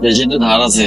পেশেন্টে ধার আছে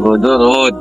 রোদ রোদ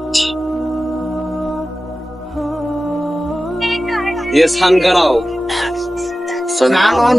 ये স্নান করাও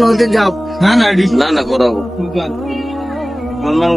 নদীতে যাও না না ডি না না করাবো সম্মান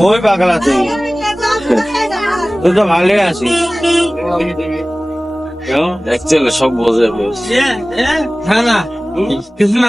ওই ওই পাগলা তুই? তুই তো ভালোই আছিস অ্যাকচুয়ালি সব বোঝে। হ্যাঁ না কিছু না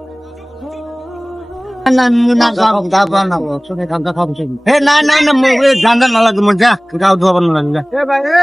না না না লাগে মন যা গাও ধোবা না লাগে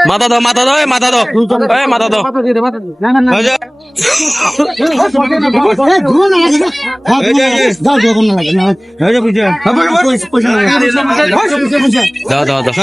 মাথা দাও মাথা দাও মাথা দাও এ মাথা দাও না না না ধোয়া দাও দাও দাও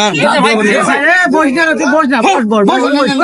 বস না বস বস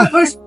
বস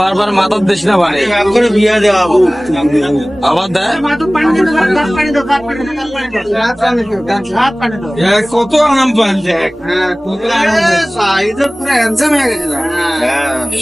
বারবার মাথা দিস না পানি করে বিয়া দেওয়া আবার দে কত আরাম পাচ্ছে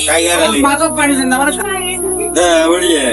টাইগার আলী হ্যাঁ। বলিয়ে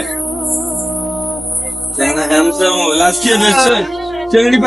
হ্যামসাম লাস্ট ইয়ার দেখছে চেংড়ি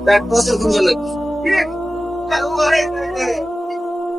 পাশে পাশে ঘুরবে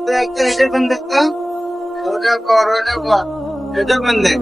তো এই দেখেন কি এই দেখেন এটা বন্ধে